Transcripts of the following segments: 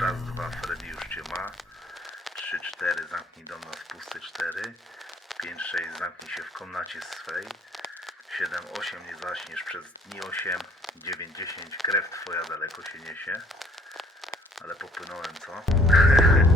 Raz, dwa, Freddy już cię ma. Trzy, cztery, zamknij dom na spusty cztery. Pięć, sześć, zamknij się w komnacie swej. Siedem, osiem, nie zaśniesz przez dni osiem. Dziewięć, dziesięć, krew twoja daleko się niesie. Ale popłynąłem, co?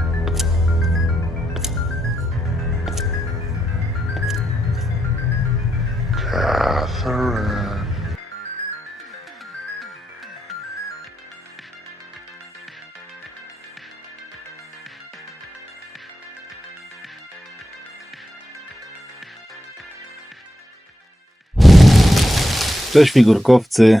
Cześć figurkowcy,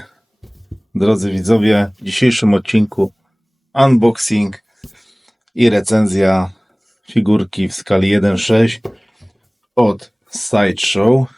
drodzy widzowie. W dzisiejszym odcinku unboxing i recenzja figurki w skali 1.6 od Sideshow.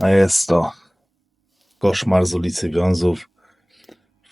A jest to koszmar z ulicy Wiązów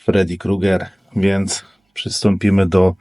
Freddy Krueger, więc przystąpimy do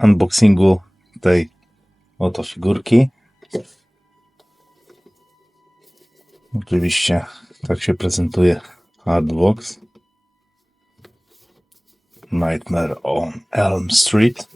unboxingu tej oto figurki. Oczywiście tak się prezentuje Hardbox. Nightmare on Elm Street.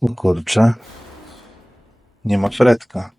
O kurczę. Nie ma Fredka.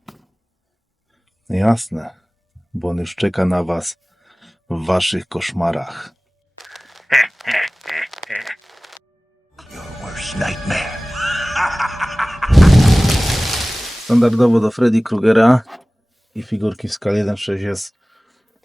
Jasne, bo on już czeka na was w waszych koszmarach. Standardowo do Freddy Krugera i figurki w skali 1.6 jest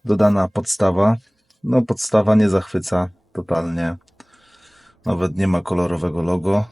dodana podstawa. No podstawa nie zachwyca totalnie. Nawet nie ma kolorowego logo.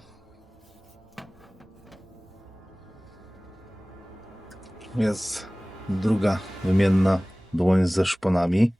Jest druga wymienna dłoń ze szponami.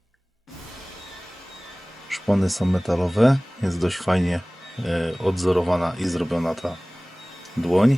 Szpony są metalowe. Jest dość fajnie e, odzorowana i zrobiona ta dłoń.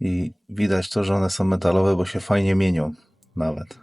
I widać to, że one są metalowe, bo się fajnie mienią nawet.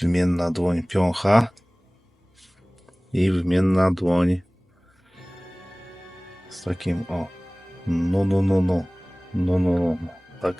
Wymienna dłoń piącha i wymienna dłoń z takim o no no no no no no no tak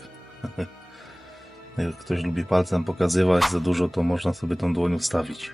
jak ktoś lubi palcem pokazywać za dużo to można sobie tą dłoń ustawić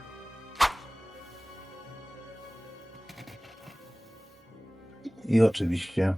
i oczywiście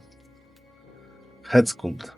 head sculpt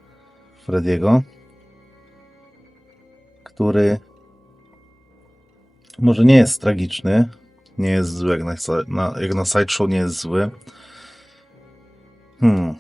Frediego, który może nie jest tragiczny, nie jest zły jak na, na, jak na sideshow nie jest zły. Hmm,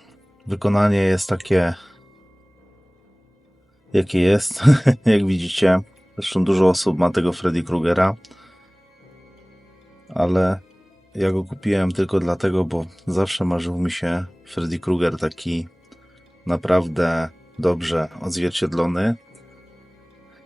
wykonanie jest takie jakie jest, jak widzicie. Zresztą dużo osób ma tego Freddy Krugera, ale ja go kupiłem tylko dlatego, bo zawsze marzył mi się Freddy Krueger taki naprawdę dobrze odzwierciedlony.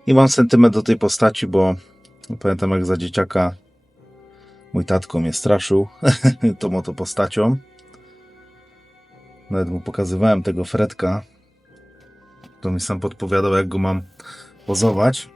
I mam sentyment do tej postaci, bo pamiętam jak za dzieciaka mój tatko mnie straszył tą oto postacią. Nawet mu pokazywałem tego Fredka. To mi sam podpowiadał, jak go mam pozować.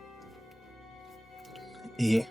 I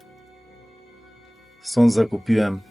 stąd zakupiłem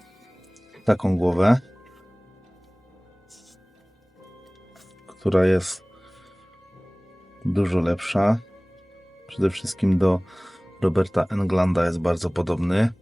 taką głowę, która jest dużo lepsza. Przede wszystkim do Roberta Englanda jest bardzo podobny.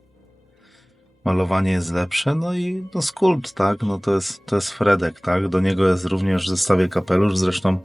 Malowanie jest lepsze, no i no skulpt, tak, no to jest, to jest Fredek, tak, do niego jest również w zestawie kapelusz, zresztą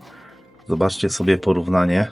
zobaczcie sobie porównanie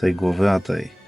tej głowy, a tej.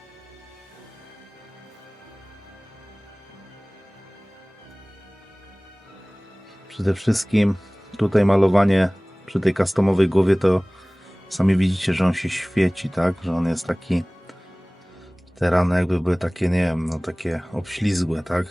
Przede wszystkim tutaj malowanie przy tej customowej głowie to sami widzicie, że on się świeci, tak? Że on jest taki te rany jakby były takie, nie wiem, no takie obślizgłe, tak?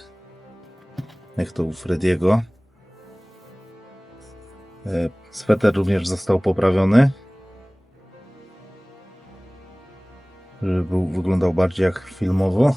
Jak to u Frediego. E, Sweter również został poprawiony. Żeby był, wyglądał bardziej jak filmowo.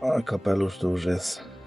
A kapelusz to już jest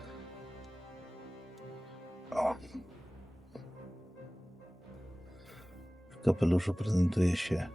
kapeluszu prezentuje się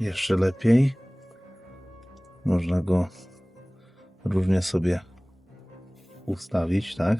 jeszcze lepiej. Można go różnie sobie ustawić, tak?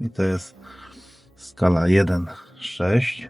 I to jest skala 1,6.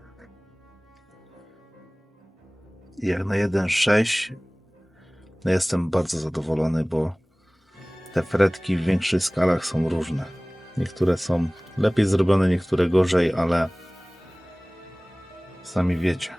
I Jak na 1,6 no jestem bardzo zadowolony, bo te fretki w większych skalach są różne. Niektóre są lepiej zrobione, niektóre gorzej, ale sami wiecie.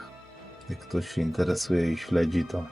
Jak ktoś się interesuje i śledzi, to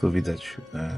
tu widać, e,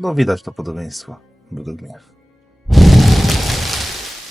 no widać to podobieństwo według mnie.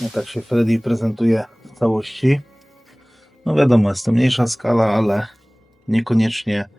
No tak się Freddy prezentuje w całości. No wiadomo, jest to mniejsza skala, ale niekoniecznie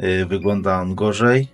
y, wygląda on gorzej.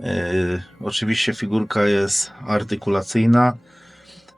Y, Oczywiście figurka jest artykulacyjna,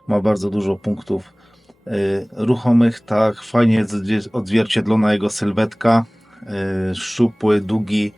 ma bardzo dużo punktów y, ruchomych, tak, fajnie jest odzwier- odzwierciedlona jego sylwetka, y, szczupły, długi,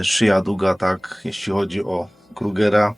y, szyja długa, tak, jeśli chodzi o Krugera.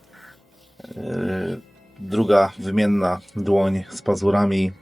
Druga wymienna dłoń z pazurami,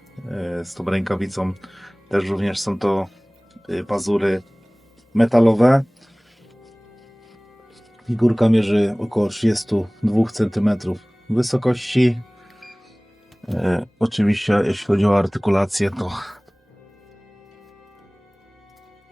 z tą rękawicą, też również są to pazury metalowe. Figurka mierzy około 32 cm wysokości. E, oczywiście, jeśli chodzi o artykulację, to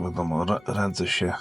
wiadomo, rę- ręce się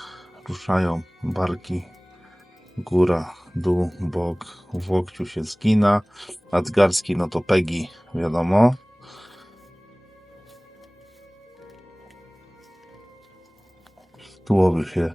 ruszają, barki, góra, dół, bok, w łokciu się zgina, nadgarstki, no to pegi, wiadomo. Tułowy się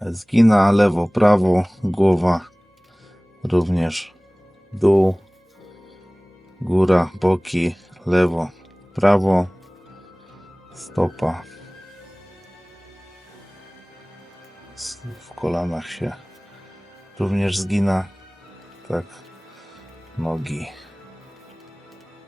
zgina, lewo, prawo, głowa również dół, góra, boki, lewo, prawo, stopa. W kolanach się również zgina, tak, nogi.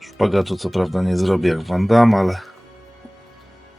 Szpagatu co prawda nie zrobię jak Van Damme, ale,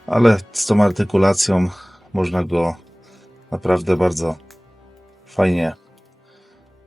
ale z tą artykulacją można go naprawdę bardzo fajnie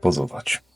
pozować.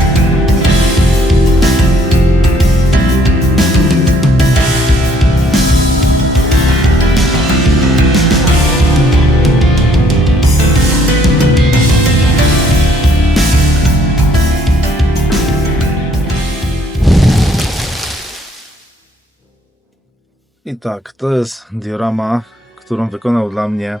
Tak, to jest diorama, którą wykonał dla mnie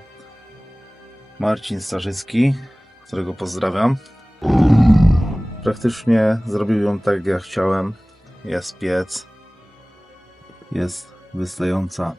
Marcin Starzycki, którego pozdrawiam. Praktycznie zrobił ją tak jak ja chciałem. Jest piec. Jest wystająca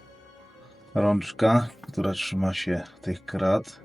rączka, która trzyma się tych krat.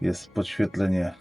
Jest podświetlenie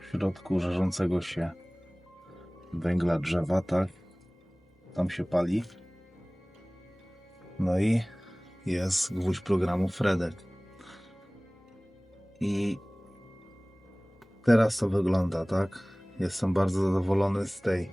w środku żarzącego się węgla drzewa, tak? Tam się pali. No i jest gwóźdź programu Fredek. I teraz to wygląda, tak? Jestem bardzo zadowolony z tej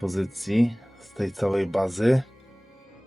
pozycji, z tej całej bazy.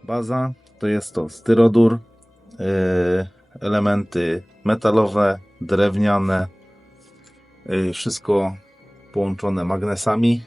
Baza to jest to styrodur, yy, elementy metalowe, drewniane, yy, wszystko połączone magnesami.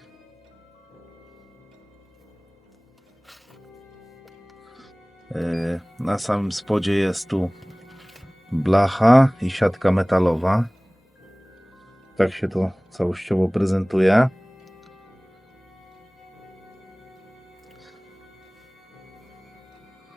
Na samym spodzie jest tu blacha i siatka metalowa. Tak się to całościowo prezentuje.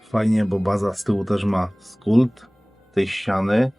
Fajnie, bo baza z tyłu też ma skult tej ściany.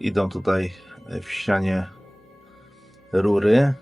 Idą tutaj w ścianie rury.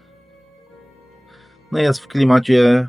No jest w klimacie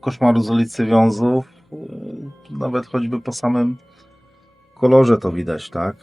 koszmaru z ulicy Wiązów. Nawet choćby po samym kolorze to widać, tak?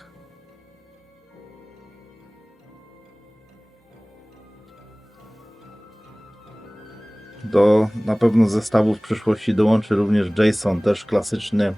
Do na pewno zestawu w przyszłości dołączy również Jason, też klasyczny.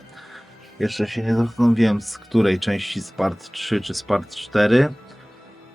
Jeszcze się nie zastanowiłem z której części z part 3 czy z part 4,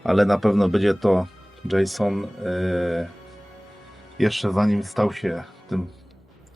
ale na pewno będzie to Jason yy, jeszcze zanim stał się tym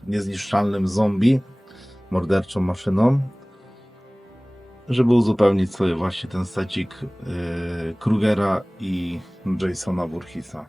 niezniszczalnym zombie, morderczą maszyną, żeby uzupełnić sobie właśnie ten secik yy, Krugera i Jasona Voorhisa.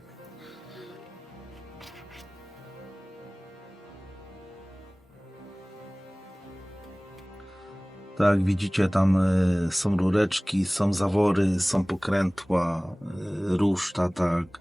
Tak, widzicie, tam y, są rureczki, są zawory, są pokrętła, y, ruszta, tak.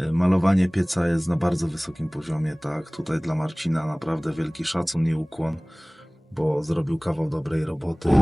Y, Malowanie pieca jest na bardzo wysokim poziomie, tak. Tutaj dla Marcina naprawdę wielki szacun i ukłon, bo zrobił kawał dobrej roboty. Y,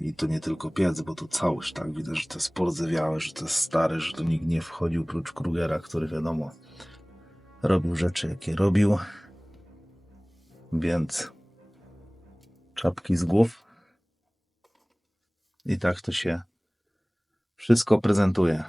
I to nie tylko piec, bo tu całość, tak. Widać, że to jest pordzewiałe, że to jest stary, że tu nikt nie wchodził prócz Krugera, który wiadomo robił rzeczy, jakie robił. Więc czapki z głów. I tak to się wszystko prezentuje.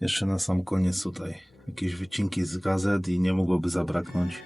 Jeszcze na sam koniec tutaj jakieś wycinki z gazet i nie mogłoby zabraknąć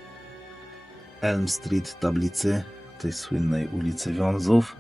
Elm Street tablicy tej słynnej ulicy Wiązów.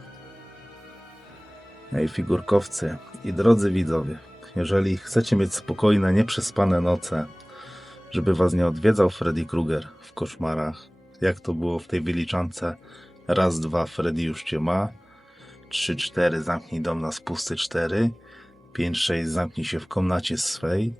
Ej, figurkowcy i drodzy widzowie, jeżeli chcecie mieć spokojne, nieprzespane noce, żeby was nie odwiedzał Freddy Krueger w koszmarach, jak to było w tej wyliczance. Raz, dwa, Freddy już cię ma. Trzy, cztery, zamknij dom na spusty cztery. Pięć, sześć, zamknij się w komnacie swej.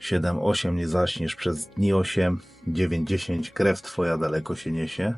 Siedem, osiem, nie zaśniesz przez dni osiem. Dziewięć, dziesięć, krew twoja daleko się niesie.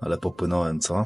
Ale popłynąłem, co?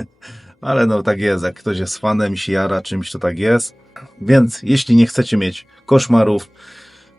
Ale no tak jest, jak ktoś jest fanem, się jara czymś, to tak jest. Więc jeśli nie chcecie mieć koszmarów,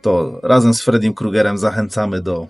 to razem z Freddym Krugerem zachęcamy do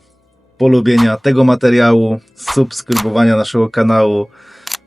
polubienia tego materiału, subskrybowania naszego kanału.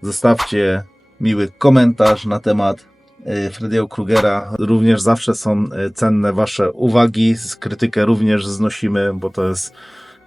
Zostawcie miły komentarz na temat e, Freddy'ego Krugera. Również zawsze są e, cenne Wasze uwagi. Krytykę również znosimy, bo to jest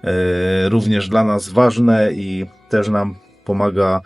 e, również dla nas ważne i też nam pomaga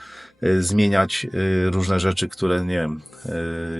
zmieniać różne rzeczy, które nie wiem,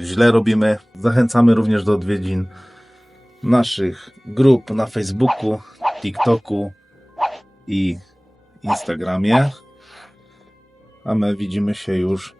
źle robimy. Zachęcamy również do odwiedzin naszych grup na Facebooku, TikToku i Instagramie. A my widzimy się już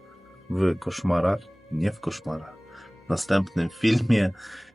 w koszmarach, nie w koszmarach. Następnym filmie.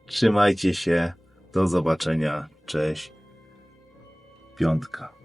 Trzymajcie się. Do zobaczenia. Cześć. Piątka.